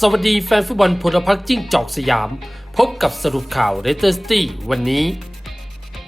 สวัสดีแฟนฟุตบอลพลพรรคจิ้งจอกสยาม พบกับสรุปข่าวเรเตอร์สตี้วันนี้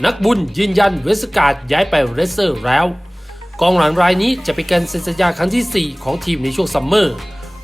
นักบุญยืนยันเวสการ์ดย้ายไปเรสเซอร์แล้ว กองหลังรายนี้จะเป็นการเซ็นสัญญาครั้งที่ 4 ของทีมในช่วงซัมเมอร์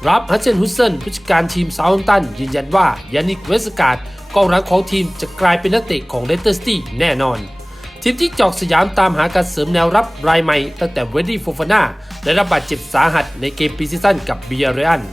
รับฮัสเซนฮุสเซนผู้จัดการทีมซาท์แฮมป์ตันยืนยันว่ายานิกเวสการ์ดกองหลังของทีมจะกลายเป็นนักเตะของเรเตอร์สตี้แน่นอนทีมที่จอกสยามตามหาการเสริมแนวรับรายใหม่ตั้งแต่เวดดี้โฟฟาน่าได้รับบาดเจ็บสาหัสในเกมปีซีซั่นกับเบียร์เรอัน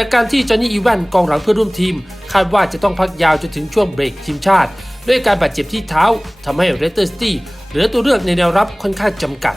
จากการที่จอห์นนี่อีแวนกองหลังเพื่อร่วมทีม คาดว่าจะต้องพักยาวจนถึงช่วงเบรกทีมชาติ ด้วยการบาดเจ็บที่เท้าทำให้เรเตอร์สตี้เหลือตัวเลือกในแนวรับค่อนข้างจำกัด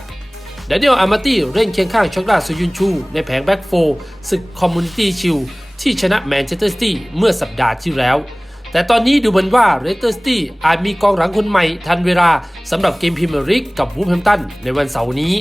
ดานิเอลอามาตี้เร่งเคียงข้างช็อกลาสุยุนชู ในแผงแบ็กโฟร์ศึกคอมมูนิตี้ชิลที่ชนะแมนเชสเตอร์ซิตี้เมื่อสัปดาห์ที่แล้ว แต่ตอนนี้ดูเหมือนว่าเรเตอร์สตี้อาจมีกองหลังคนใหม่ทันเวลาสำหรับเกมพรีเมียร์ลีกกับวูฟแฮมตันในวันเสาร์นี้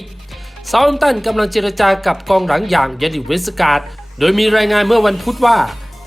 เซาท์แฮมตันกำลังเจรจากับกองหลังอย่างยานิเวสการ์ด โดยมีรายงานเมื่อวันพุธว่า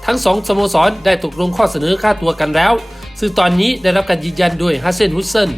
ทั้งสองสโมสรได้ตกลงข้อเสนอค่าตัวกันแล้ว ซึ่งตอนนี้ได้รับการยืนยันโดยฮัสเซนฮุสเซน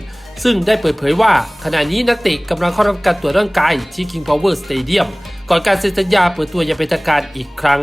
ซึ่งได้เปิดเผยว่า ขณะนี้นักเตะกำลังเข้ารับการตรวจร่างกายที่ King Power Stadium ก่อนการเซ็นสัญญาเปิดตัวอย่างเป็นทางการอีกครั้ง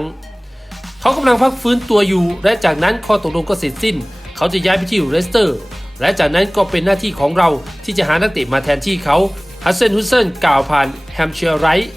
เขากำลังพักฟื้นตัวอยู่ และจากนั้นข้อตกลงก็เสร็จสิ้น เขาจะย้ายไปที่เรสเตอร์ และจากนั้นก็เป็นหน้าที่ของเราที่จะหานักเตะมาแทนที่เขาฮัสเซนฮุสเซนกล่าวผ่านแฮมเชียร์ไรท์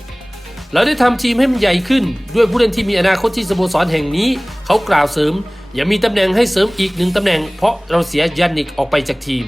เราได้ทำทีมให้มันใหญ่ขึ้น ด้วยผู้เล่นที่มีอนาคตที่สโมสรแห่งนี้ เขากล่าวเสริม อย่ามีตำแหน่งให้เสริมอีกหนึ่งตำแหน่ง เพราะเราเสียยันนิกออกไปจากทีม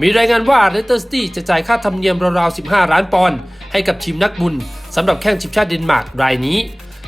มีรายงานว่าเรสเตอร์สตี้จะจ่ายค่าธรรมเนียมราวๆ 15 ล้านปอนด์ให้กับทีมนักบุญสำหรับแข้งทีมชาติเดนมาร์กรายนี้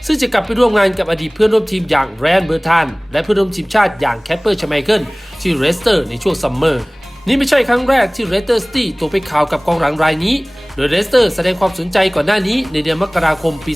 ซึ่งจะกลับไปร่วมงานกับอดีตเพื่อนร่วมทีมอย่างแรนเบอร์ทานและเพื่อนร่วมทีมชาติอย่างแคปเปอร์ชไมเคิลที่เรสเตอร์ในช่วงซัมเมอร์นี่ไม่ใช่ครั้งแรกที่เรสเตอร์สตี้ตกเป็นข่าวกับกองหลังรายนี้ โดยเรสเตอร์แสดงความสนใจก่อนหน้านี้ในเดือนมกราคมปี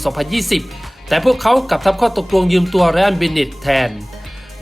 2020 แต่พวกเขากลับทำข้อตกลงยืมตัวไรนเบนเนตแทน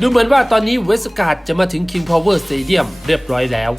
ดูเหมือนว่าตอนนี้เวสการ์ดจะมาถึง King Power Stadium เรียบร้อยแล้ว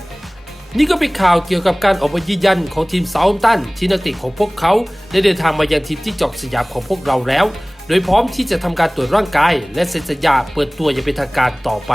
นี่ก็เป็นข่าวเกี่ยวกับการออกมายืนยันของทีมเซาท์ตันที่นักเตะของพวกเขาได้เดินทางมายังทีมที่จอกสยามของพวกเราแล้ว โดยพร้อมที่จะทำการตรวจร่างกาย และเซ็นสัญญาเปิดตัวอย่างเป็นทางการต่อไป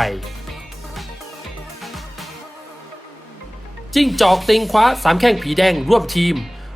จิ้งจอกเต็งคว้าสามแข้งผีแดงร่วมทีม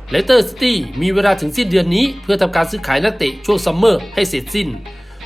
เลสเตอร์ซิตี้มีเวลาถึงสิ้นเดือนนี้เพื่อทำการซื้อขายนักเตะช่วงซัมเมอร์ให้เสร็จสิ้น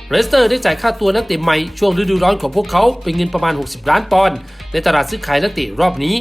เลสเตอร์ได้จ่ายค่าตัวนักเตะใหม่ช่วงฤดูร้อนของพวกเขาเป็นเงินประมาณ 60 ล้านปอนด์ในตลาดซื้อขายนักเตะรอบนี้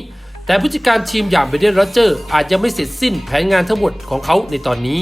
แต่ผู้จัดการทีมอย่างเบเดนโรเจอร์อาจยังไม่เสร็จสิ้นแผนงานทั้งหมดของเขาในตอนนี้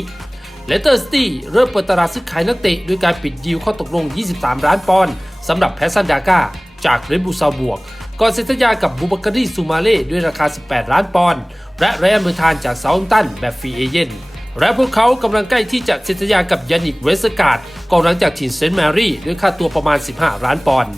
เลสเตอร์ซิตี้เริ่มเปิดตลาดซื้อขายนักเตะด้วยการปิดดีลข้อตกลง 23 ล้านปอนด์สำหรับแพสซันดาก้าจากเรดบูซาบวก ก่อนเซ็นสัญญากับบูบักรีซูมาเล่ด้วยราคา 18 ล้านปอนด์และไรอันเบอร์ทานจากเซาท์แฮมป์ตันแบบฟรีเอเจนต์และพวกเขากำลังใกล้ที่จะเซ็นสัญญากับยานิกเวสการ์ดกองหลังจากทีมเซนต์แมรี่ด้วยค่าตัวประมาณ 15 ล้านปอนด์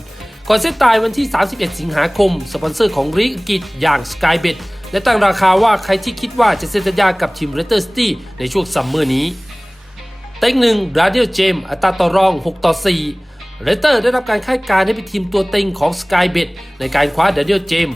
ก่อนเส้นตายวันที่ 31 สิงหาคม สปอนเซอร์ของลีกกฤษอย่าง Skybet และตั้งราคาว่าใครที่คิดว่าจะเซ็นสัญญากับทีมเรสเตอร์ซิตี้ในช่วงซัมเมอร์นี้ เต็งหนึ่งบราเดียลเจมอัตราต่อรอง 6 ต่อ 4 เรสเตอร์ได้รับการคาดการณ์ให้เป็นทีมตัวเต็งของ Skybet ในการคว้าเดนิเอลเจม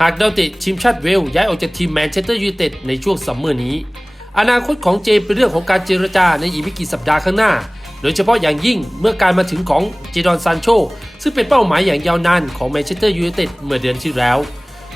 หากดาวเตะทีมชาติเวลย้ายออกจากทีมแมนเชสเตอร์ยูไนเต็ดในช่วงซัมเมอร์นี้ อนาคตของเจมเป็นเรื่องของการเจรจาในอีกไม่กี่สัปดาห์ข้างหน้า โดยเฉพาะอย่างยิ่งเมื่อการมาถึงของเจดอนซานโชซึ่งเป็นเป้าหมายอย่างยาวนานของแมนเชสเตอร์ยูไนเต็ดเมื่อเดือนที่แล้ว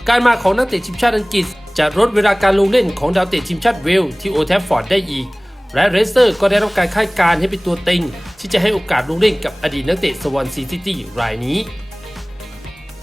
การมาของนักเตะทีมชาติอังกฤษ จะลดเวลาการลงเล่นของดาวเตะทีมชาติเวลที่โอแทฟฟอร์ดได้อีก และเรสเตอร์ก็ได้รับการคาดการณ์ให้เป็นตัวเต็ง ที่จะให้โอกาสลงเล่นกับอดีตนักเตะสวอนซีซิตี้รายนี้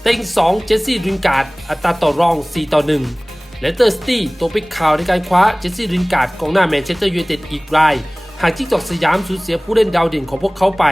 เต็ง 2 เจสซี่รินการ์ดอัตราต่อรอง 4 ต่อ1เลสเตอร์สตี้ตัวเป็นข่าวในการคว้าเจสซี่รินการ์ดกองหน้าแมนเชสเตอร์ยูไนเต็ดอีกราย หากที่จอกสยามสูญเสียผู้เล่นดาวเด่นของพวกเขาไป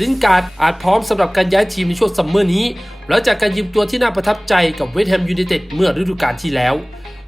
ลินการ์ดอาจพร้อมสำหรับการย้ายทีมในช่วงซัมเมอร์นี้ หลังจากการยืมตัวที่น่าประทับใจกับเวสต์แฮมยูไนเต็ดเมื่อฤดูกาลที่แล้ว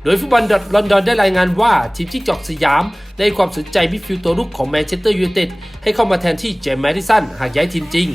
โดยฟุตบอลดอทลอนดอนได้รายงานว่าทีมที่จอกสยาม ได้ให้ความสนใจมิดฟิลด์ตัวรุกของแมนเชสเตอร์ยูไนเต็ดให้เข้ามาแทนที่เจมส์แมดิสันหากย้ายทีมจริง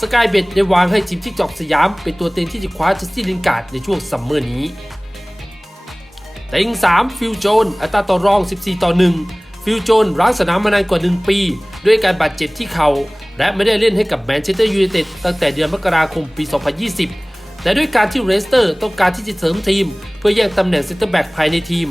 สกายเบดได้วางให้ทีมที่จอกสยาม เป็นตัวเต็งที่จะคว้าเจสซี่ลินการ์ดในช่วงซัมเมอร์นี้เต็ง3 ฟิลโจนอัตราต่อรอง 14 ต่อ 1 ฟิลโจนร้างสนามมานานกว่า 1 ปี ด้วยการบาดเจ็บที่เข่าและไม่ได้เล่นให้กับแมนเชสเตอร์ยูไนเต็ดตั้งแต่เดือนมกราคมปี 2020 แต่ด้วยการที่เรสเตอร์ต้องการที่จะเสริมทีม เพื่อแย่งตำแหน่งเซนเตอร์แบ็กภายในทีม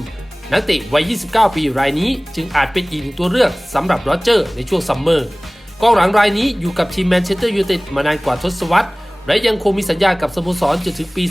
นักเตะวัย 29 ปีรายนี้ จึงอาจเป็นอีกหนึ่งตัวเลือกสำหรับโรเจอร์ในช่วงซัมเมอร์กองหลังรายนี้อยู่กับทีมแมนเชสเตอร์ยูไนเต็ดมานานกว่าทศวรรษ และยังคงมีสัญญากับสโมสรจนถึงปี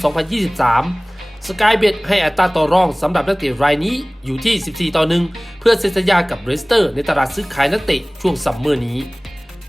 2023 สกายเบดให้อัตราต่อรองสำหรับนักเตะรายนี้อยู่ที่ 14 ต่อ1เพื่อเซ็นสัญญากับเรสเตอร์ในตลาดซื้อขายนักเตะช่วงซัมเมอร์นี้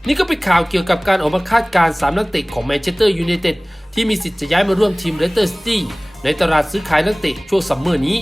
นี่ก็เป็นข่าวเกี่ยวกับการออกมาคาดการณ์3นักเตะของแมนเชสเตอร์ยูไนเต็ด ที่มีสิทธิ์จะย้ายมาร่วมทีมเลสเตอร์ซิตี้ในตลาดซื้อขายนักเตะช่วงซัมเมอร์นี้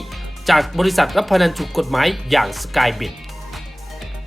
จากบริษัทรับพนันถูกกฎหมายอย่างสกายเบ t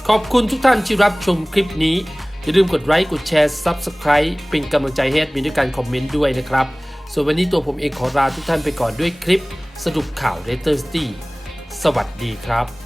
ขอบคุณทุกท่านที่รับชมคลิปนี้ อย่าลืมกดไลค์กดแชร์ Subscribe เป็นกำลังใจให้แอดมินด้วยการคอมเมนต์ด้วยนะครับ ส่วนวันนี้ตัวผมเองขอลาทุกท่านไปก่อนด้วยคลิป สรุปข่าวเลสเตอร์ซิตี้สวัสดีครับ